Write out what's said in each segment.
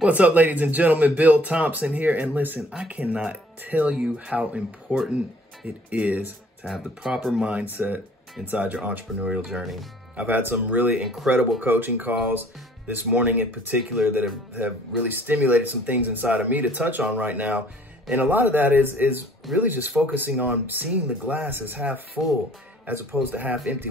What's up, ladies and gentlemen? Bill Thompson here. And listen, I cannot tell you how important it is to have the proper mindset inside your entrepreneurial journey. I've had some really incredible coaching calls this morning in particular that have, have really stimulated some things inside of me to touch on right now. And a lot of that is, is really just focusing on seeing the glass as half full as opposed to half empty.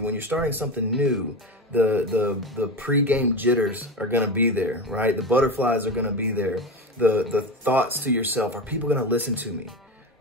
When you're starting something new, the the the pre-game jitters are gonna be there, right? The butterflies are gonna be there. The the thoughts to yourself, are people gonna listen to me?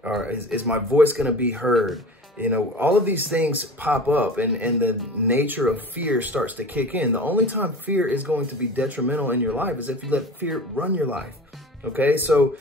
Or is, is my voice gonna be heard? You know, all of these things pop up and, and the nature of fear starts to kick in. The only time fear is going to be detrimental in your life is if you let fear run your life. Okay, so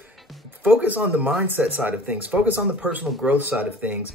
focus on the mindset side of things, focus on the personal growth side of things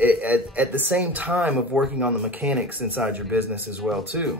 at, at the same time of working on the mechanics inside your business as well too.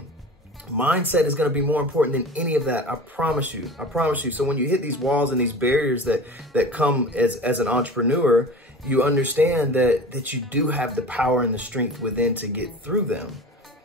Mindset is going to be more important than any of that. I promise you. I promise you. So when you hit these walls and these barriers that that come as as an entrepreneur, you understand that that you do have the power and the strength within to get through them.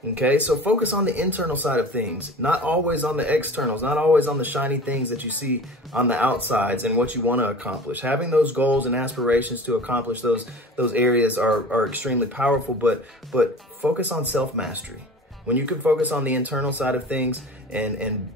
Okay, so focus on the internal side of things, not always on the externals, not always on the shiny things that you see on the outsides and what you want to accomplish. Having those goals and aspirations to accomplish those those areas are, are extremely powerful, but but focus on self-mastery. When you can focus on the internal side of things and and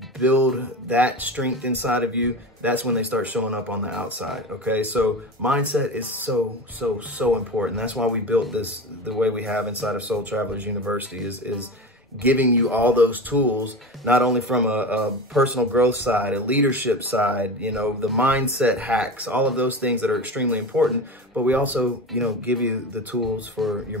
build that strength inside of you, that's when they start showing up on the outside. Okay. So mindset is so, so, so important. That's why we built this the way we have inside of Soul Travelers University is, is giving you all those tools, not only from a, a, personal growth side, a leadership side, you know, the mindset hacks, all of those things that are extremely important, but we also, you know, give you the tools for your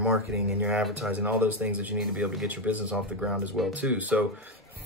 marketing and your advertising, all those things that you need to be able to get your business off the ground as well too. So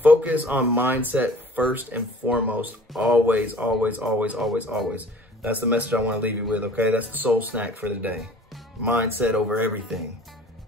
Focus on mindset first and foremost. Always, always, always, always, always. That's the message I want to leave you with, okay? That's the soul snack for the day. Mindset over everything.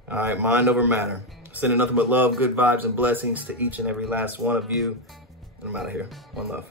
All right, mind over matter. Sending nothing but love, good vibes, and blessings to each and every last one of you. And I'm out of here. One love.